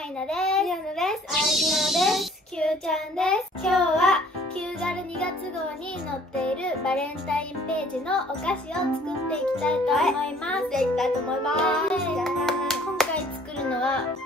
アイナです。リアナです。アイナです。キューちゃんです。今日はキューガル2月号に載っているバレンタインページのお菓子を作っていきたいと思います。できたいと思います。今回作るのは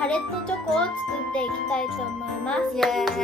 パレットチョコを作っていきたいと思います。イエー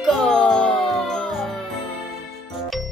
イ。ゴゴ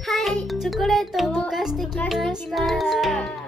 はい、チョコレートを溶かしてきました。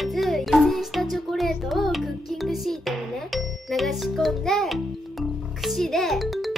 まず湯煎したチョコレートをクッキングシートにね流し込んで串で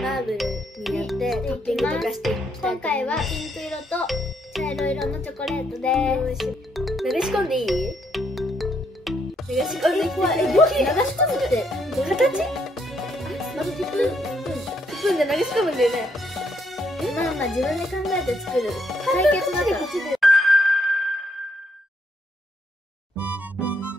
マーブルーにやってトッピングとかしていきたい今回はピンク色と茶色色のチョコレートです。流し込んでい。い？流し込んでいい？怖い。え、え流し込むって形？まずスプーン、スプーンで流し込むんだよね。まあまあ自分で考えて作る。対対決だから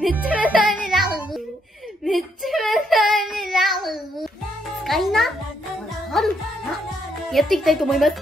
めっちゃ無駄になる。めっちゃ無駄になる。使い。な。あるな。やってい。きたい。と思い。ます。緊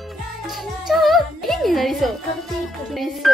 張。変になりそう。カブチーストなりそう。カ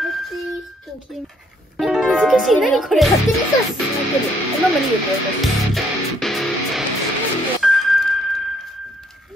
ブチーストえ、難しい。何これ勝手にさ、しってる。えママに言うこれ。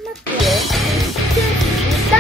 待ってよ。した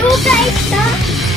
紹介した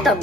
い舐めたの？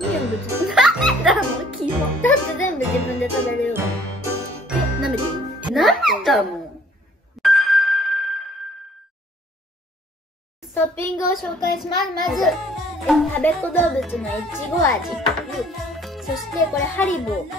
いや、別に。舐めたのキモ。だって全部自分で食べるよえ、舐めていい舐めたの？トッピングを紹介しますまずえ食べっ子動物のいちご味そしてこれハリボーで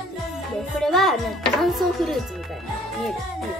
これはなんか乾燥フルーツみたいな。見える見える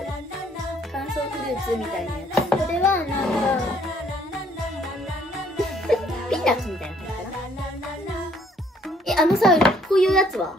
乾燥フルーツみたいなやつ。これはなんかピーナッツみたいなえ、あのさ、こういうやつは？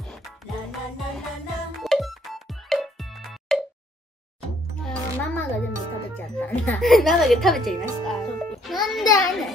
ママが全部食べちゃった ママが食べちゃいました。なんであんな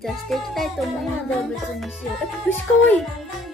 じゃあしていきたいと思うな動物にしよう。え、牛かわいい。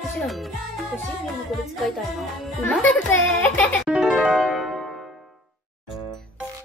牛なのに牛でもこれ使いたいな。馬？待って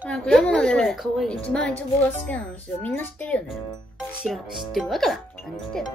あ果物で。一番いちごが好きなんですよ。みんな知ってるよね？でも知らん、知ってる。わかな何言ってんの？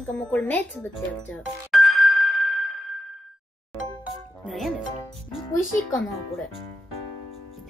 なんかもうこれ目つぶってやっちゃう何やねんそれ。美味しいかなこれ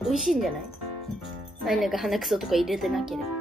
美味しいんじゃない？あなんか鼻くそとか入れてなければ。入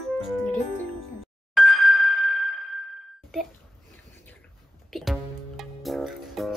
れてる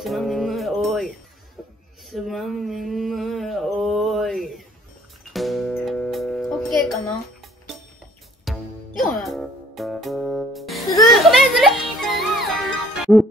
つまみむおい。つまみむおい。オッケーかな？る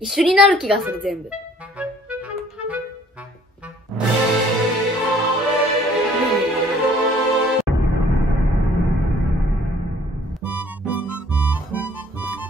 一緒になる気がする全部。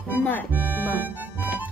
うまいうま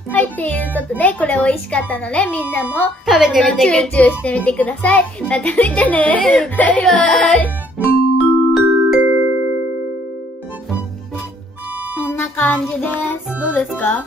い。はいっていうことでこれ美味しかったのでみんなも食べてみてチューチューしてみてください。また見てね。バイバイ感じです。どうですか？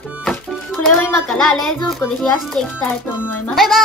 これを今から冷蔵庫で冷やしていきたいと思います。バイバ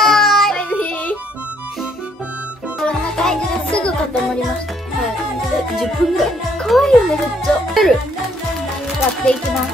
こんな感じですぐ固まりました。ーイえ、10分ぐらい？かわいいよねめっちゃ出る。割っていきます。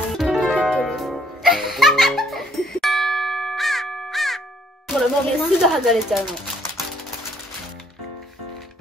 ほら、もうすぐ剥がれちゃうの。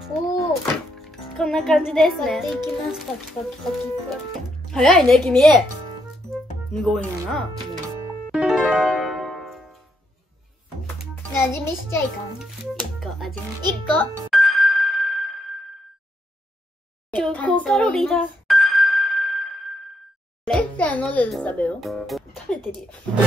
おおこんな感じです割ってね。いきますパキパキパキ早いね、君。すごいよな。味見しちゃいかん？一個味見。一個超高カロリーだ。レッサーので食べよう食べてるよ。何こ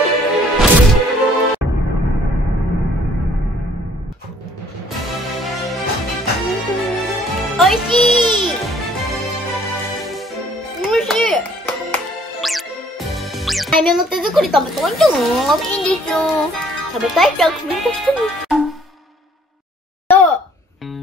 いおいしい。おいしい。あいみょんの手作り食べたいんじゃないいいんですよ食べたいってコメントしてね。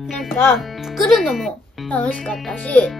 なんか作るのも楽しかったし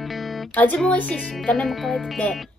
味も美味しいし、見た目も可愛くて、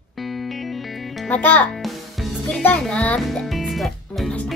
また作りたいなーってすごい思いまし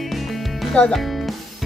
た。どうぞ。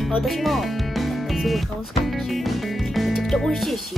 私も、なんかすごい楽しかったし、めちゃくちゃ美味しいし、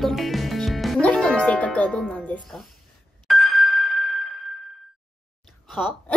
当だなって思いましたこの人の性格はどんなんですか？は？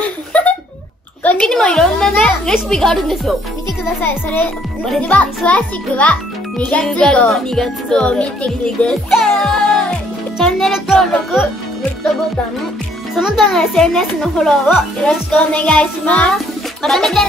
他にもいろんなね、レシピがあるんですよ。見てください。それこれでは詳しくは2月号。2月号を見てください。チャンネル登録グッドボタン、その他の SNS のフォローをよろしくお願いします。また見てね。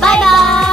バイバイ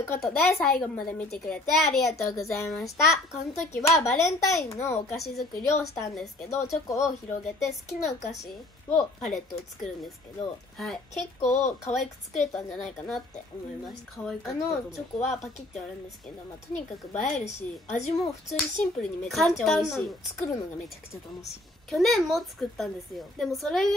い、ということで最後まで見てくれてありがとうございました。この時はバレンタインのお菓子作りをしたんですけどチョコを広げて好きなお菓子をパレットを作るんですけど、はい、結構可愛く作れたんじゃないかなって思いました、可愛かあのチョコはパキッて割るんですけど、まあ、とにかく映えるし味も普通にシンプルにめちゃくちゃ美味しい。作るのがめちゃくちゃ楽しい去年も作ったんですよ。でもそれ以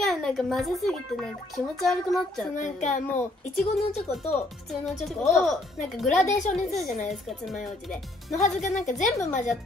外なんか混ぜすぎてなんか気持ち悪くなっちゃって。なんかもういちごのチョコと普通のチョコをなんかグラデーションにするじゃないですか爪楊枝で。のはずがなんか全部混ざっ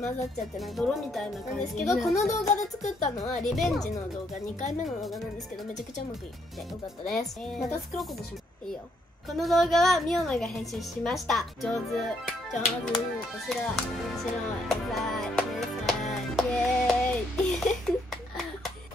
混ざっちゃってなんか泥みたいな感じですけどこの動画で作ったのはリベンジの動画2回目の動画なんですけどめちゃくちゃうまくいってよかったです、えー。また作ろうことします。いいよ。この動画はミオナが編集しました。上手。上手。面白い。面白い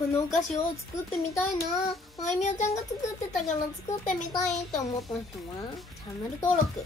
このお菓子を作ってみたいな。あいみおちゃんが作ってたから作ってみたいと思った人は？チャンネル登録。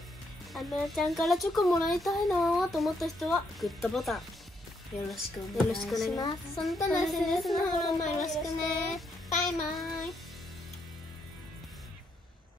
あいみおちゃんからチョコもらいたいなと思った人はグッドボタン。よろしくおよ願いします。その他の SNS のフォローもよろしくね。バイバイ